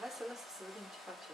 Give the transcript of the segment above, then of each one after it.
Hai să lasă să vedem ce face.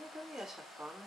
Nu că nu e așa foame.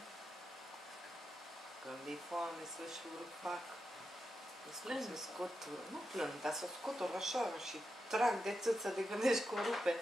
Când e foame să și urpac. Plâng. Să scot, nu plâng, dar să scot o rășoară și trag de țâță de gândești cu rupe.